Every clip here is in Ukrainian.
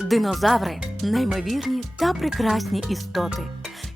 Динозаври неймовірні та прекрасні істоти.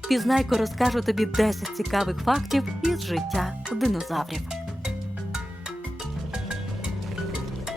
Пізнайко розкажу тобі 10 цікавих фактів із життя динозаврів.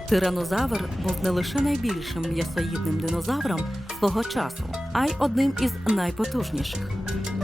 Тиранозавр був не лише найбільшим м'ясоїдним динозавром свого часу, а й одним із найпотужніших.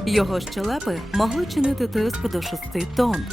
Його щелепи могли чинити тиск до 6 тонн.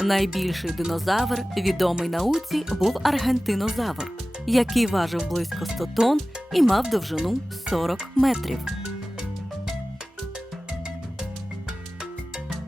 Найбільший динозавр, відомий науці, був аргентинозавр, який важив близько 100 тонн і мав довжину 40 метрів.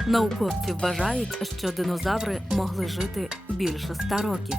Науковці вважають, що динозаври могли жити більше 100 років.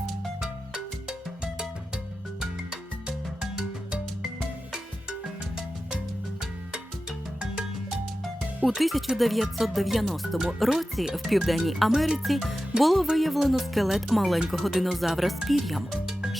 У 1990 році в Південній Америці було виявлено скелет маленького динозавра з пір'ям,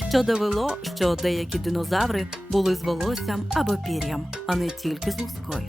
що довело, що деякі динозаври були з волоссям або пір'ям, а не тільки з лускою.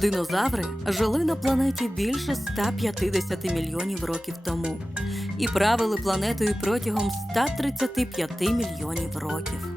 Динозаври жили на планеті більше 150 мільйонів років тому і правили планетою протягом 135 мільйонів років.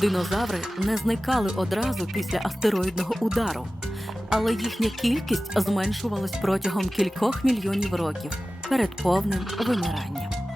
Динозаври не зникали одразу після астероїдного удару, але їхня кількість зменшувалась протягом кількох мільйонів років перед повним вимиранням.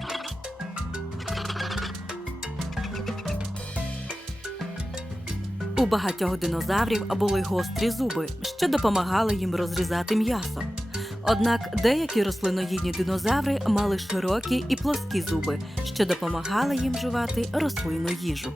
У багатьох динозаврів були гострі зуби, що допомагали їм розрізати м'ясо. Однак деякі рослиноїдні динозаври мали широкі і плоскі зуби, що допомагали їм жувати рослинну їжу.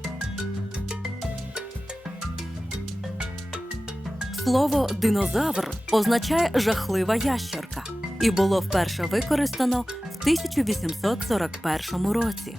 Слово динозавр означає жахлива ящерка і було вперше використано в 1841 році.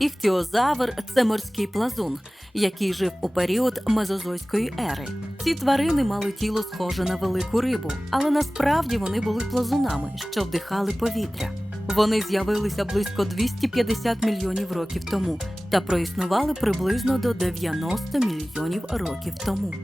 Іхтіозавр це морський плазун, який жив у період мезозойської ери. Ці тварини мали тіло схоже на велику рибу, але насправді вони були плазунами, що вдихали повітря. Вони з'явилися близько 250 мільйонів років тому та проіснували приблизно до 90 мільйонів років тому.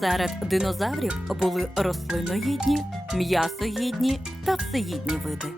Серед динозаврів були рослиноїдні, м'ясоїдні та всеїдні види.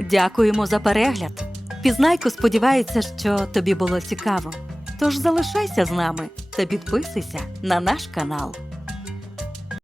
Дякуємо за перегляд. Пізнайко сподівається, що тобі було цікаво. Тож залишайся з нами та підписуйся на наш канал.